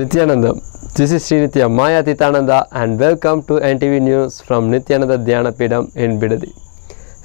Nityanandam. This is Srinitya Maya Titananda and welcome to NTV News from Nityananda Dhyana Peetam in Bidadi.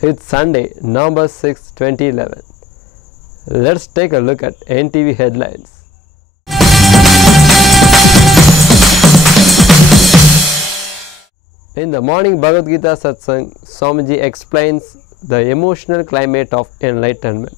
It's Sunday, November 6, 2011. Let's take a look at NTV headlines. In the morning Bhagavad Gita Satsang, Swamiji explains the emotional climate of enlightenment.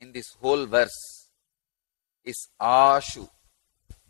in this whole verse is ashu,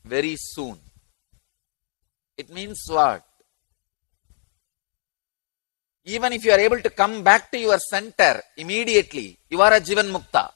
very soon. It means what? Even if you are able to come back to your center immediately, you are a Jivan Mukta.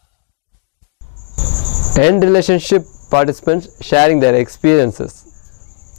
EN-Relationship participants sharing their experiences.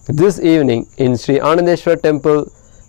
This evening in Sri Anandeshwar Temple,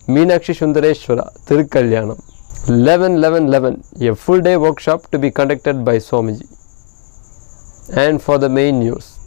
Meenakshi Sundareswara, Thirukalyanam. 11 11 11, a full day workshop to be conducted by Swamiji. And for the main news.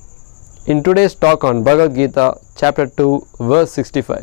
In today's talk on Bhagavad Gita, chapter 2, verse 65,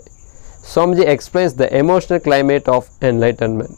Swamiji explains the emotional climate of enlightenment.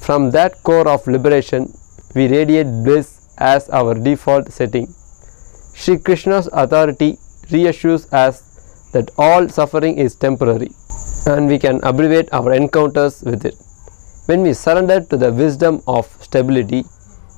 From that core of liberation, we radiate bliss as our default setting. Shri Krishna's authority reassures us that all suffering is temporary and we can abbreviate our encounters with it. When we surrender to the wisdom of stability,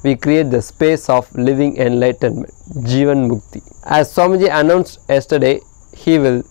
we create the space of living enlightenment, Jivan Mukti. As Swamiji announced yesterday, he will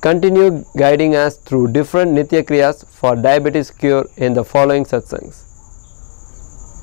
continue guiding us through different Nitya Kriyas for diabetes cure in the following satsangs.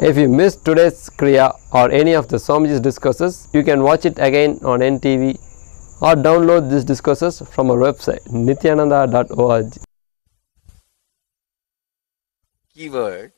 If you missed today's Kriya or any of the Swamiji's discourses, you can watch it again on NTV or download these discourses from our website nityananda.org. Keyword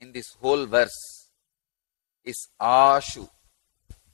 in this whole verse is ashu,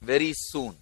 very soon.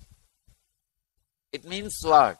It means what?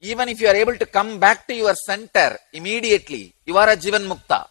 Even if you are able to come back to your center immediately, you are a Jivan Mukta.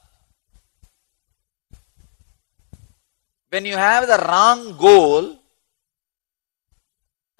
When you have the wrong goal,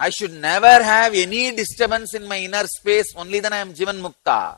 I should never have any disturbance in my inner space, only then I am Jivan Mukta.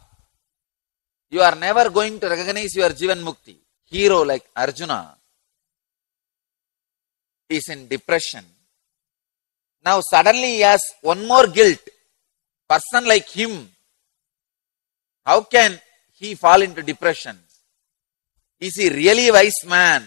You are never going to recognize your Jivan Mukti. Hero like Arjuna is in depression. Now suddenly he has one more guilt. Person like him, how can he fall into depression? Is he really wise man?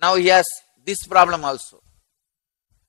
Now he has this problem also.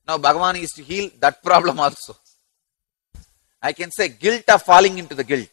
Now Bhagavan is to heal that problem also. I can say guilt of falling into the guilt.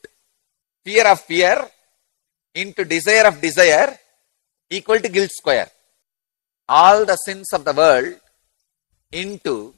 Fear of fear into desire of desire equal to guilt square. All the sins of the world into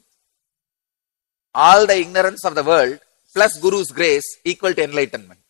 all the ignorance of the world plus Guru's grace equal to enlightenment.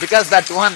Because that one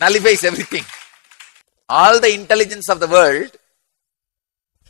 nullifies everything. All the intelligence of the world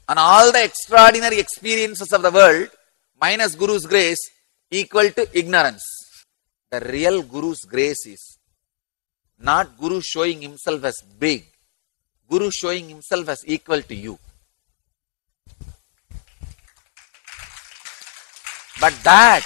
and all the extraordinary experiences of the world minus Guru's grace equal to ignorance. The real Guru's grace is not Guru showing himself as big, Guru showing himself as equal to you. But that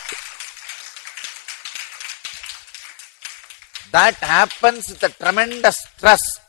that happens with a tremendous trust.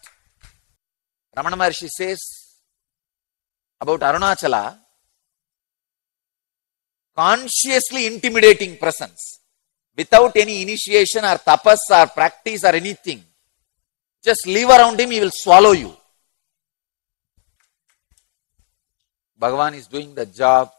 Ramana Maharshi says about Arunachala, consciously intimidating presence without any initiation or tapas or practice or anything. Just leave around him, he will swallow you. Bhagavan is doing the job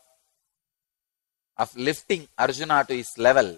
of lifting Arjuna to his level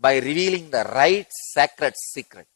by revealing the right sacred secret.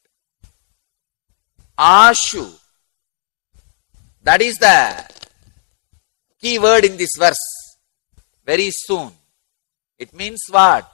Ashu. That is the key word in this verse. Very soon. It means what?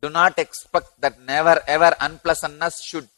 Do not expect that never ever unpleasantness should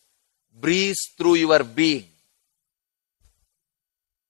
breeze through your being.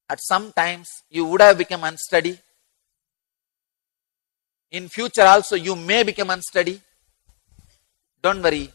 At some times you would have become unsteady. In future also you may become unsteady. Don't worry.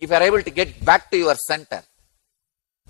If you are able to get back to your center,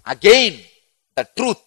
again the truth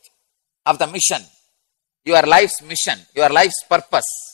of the mission, your life's mission, your life's purpose,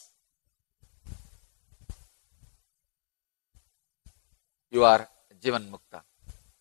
you are Jivan Mukta.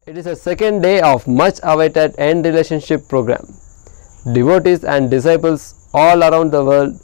It is a second day of much awaited EN-Relationship program. devotees and disciples all around the world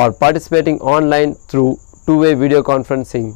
are participating online through two-way video conferencing.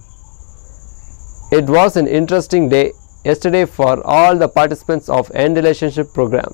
It was an interesting day yesterday for all the participants of EN-Relationship program.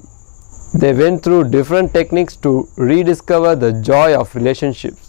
They went through different techniques to rediscover the joy of relationships.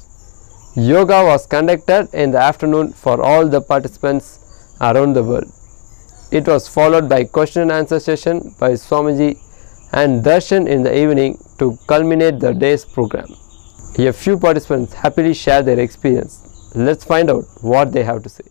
Yoga was conducted in the afternoon for all the participants around the world. It was followed by question and answer session by Swamiji and darshan in the evening to culminate the day's program. A few participants happily share their experience. Let's find out what they have to say.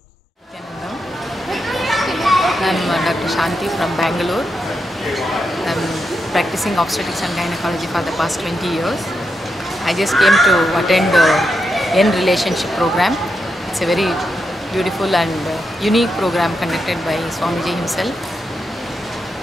I'm uh, Dr. Shanti from Bangalore. I'm practicing obstetrics and gynecology for the past 20 years. I just came to attend the EN-Relationship program. It's a very beautiful and uh, unique program conducted by Swamiji himself.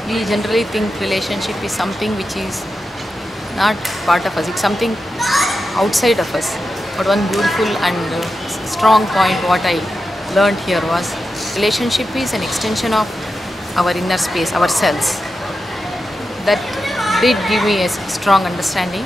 We generally think relationship is something which is not part of us, it's something outside of us. But one beautiful and uh, strong point what I learned here was relationship is an extension of our inner space, ourselves. That did give me a strong understanding,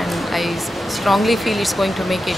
and I strongly feel it's going to make a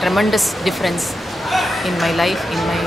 tremendous difference in my life, in my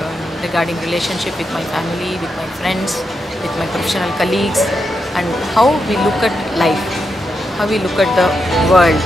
um, regarding relationship with my family, with my friends, with my professional colleagues, and how we look at life, how we look at the world,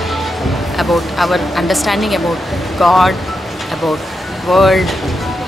about our understanding about God, about world,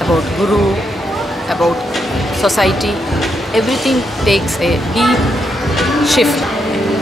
about Guru, about society. Everything takes a deep shift.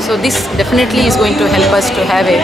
So this definitely is going to help us to have a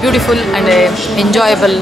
beautiful and a enjoyable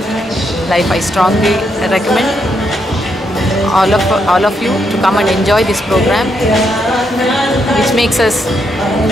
life. I strongly recommend all of all of you to come and enjoy this program, which makes us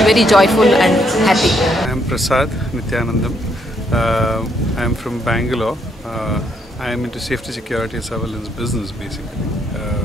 very joyful and happy. I am Prasad Nityanandam. Uh, I am from Bangalore. Uh, I am into safety, security, surveillance business basically. Uh,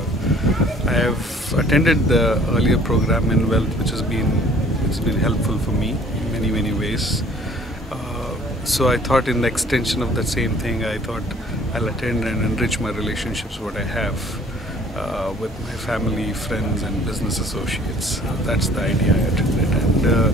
I have attended the earlier program in Wealth, which has been it's been helpful for me in many many ways. So I thought, in the extension of that same thing, I thought I'll attend and enrich my relationships what I have uh, with my family, friends, and business associates. Uh, that's the idea I attended, and uh,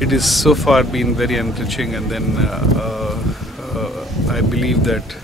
it is so far been very enriching. And then uh, uh, uh, I believe that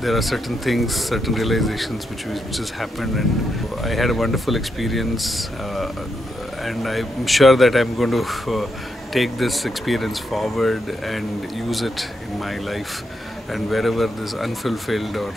there are certain things, certain realizations which which has happened, and I had a wonderful experience, and I'm sure that I'm going to take this experience forward and use it in my life, and wherever this unfulfilled or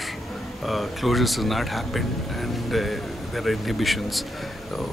uh, closures has not happened, and uh, there are inhibitions. Uh,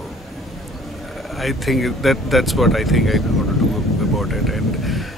I think that that's what I think I'm going to do about it, and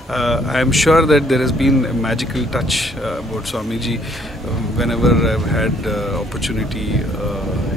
uh, I'm sure that there has been a magical touch uh, about Swamiji. Um, whenever I've had opportunity, uh,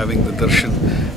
having the darshan,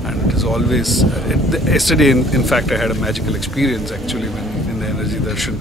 and it is always. It, yesterday, in, in fact, I had a magical experience actually when in the energy darshan,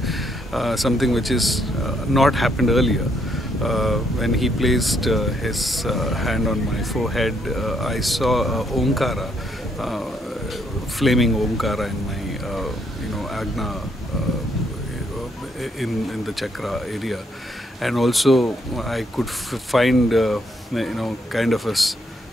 uh, something which is uh, not happened earlier. Uh, when he placed uh, his uh, hand on my forehead, uh, I saw uh, Omkara, uh, flaming Omkara in my, uh, you know, Agna, uh, in, in the chakra area. And also, I could find, uh, you know, kind of a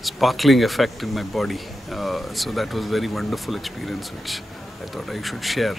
sparkling effect in my body. Uh, so that was very wonderful experience, which I thought I should share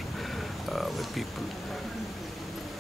uh, with people.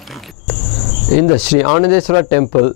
Thank you. In the Sri Anandeshwara temple,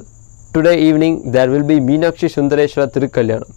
today evening there will be Meenakshi Sundareswara Thirukalyanam,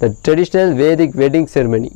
the traditional Vedic wedding ceremony.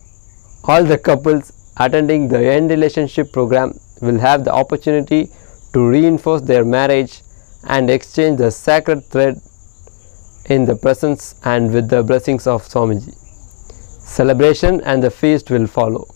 All the couples attending the EN-Relationship program will have the opportunity to reinforce their marriage and exchange the sacred thread in the presence and with the blessings of Swamiji. Celebration and the feast will follow.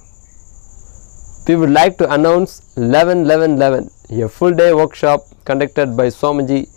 We would like to announce 11 11 11, a full day workshop conducted by Swamiji.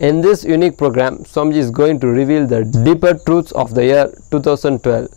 In this unique program, Swamiji is going to reveal the deeper truths of the year 2012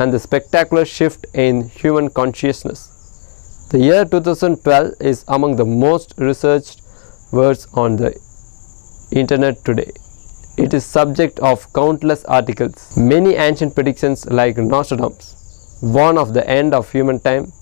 and the spectacular shift in human consciousness. The year 2012 is among the most researched words on the internet today. It is subject of countless articles. Many ancient predictions like Nostradamus warn of the end of human time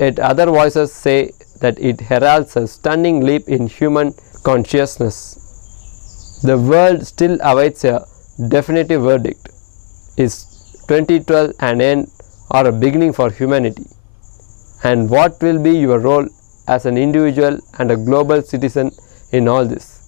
Yet other voices say that it heralds a stunning leap in human consciousness. The world still awaits a definitive verdict. Is 2012 an end or a beginning for humanity? and what will be your role as an individual and a global citizen in all this?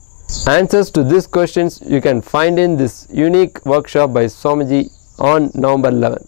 Answers to these questions you can find in this unique workshop by Swamiji on November 11.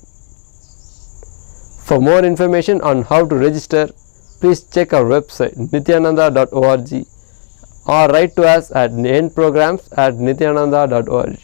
For more information on how to register, please check our website nityananda.org or write to us at nprograms at nityananda.org.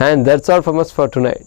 And that's all from us for tonight.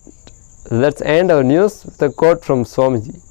Let's end our news with a quote from Swamiji.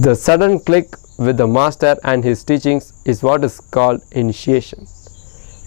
The sudden click with the master and his teachings is what is called initiation.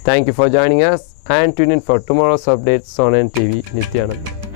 Thank you for joining us and tune in for tomorrow's updates on NTV Nityananda.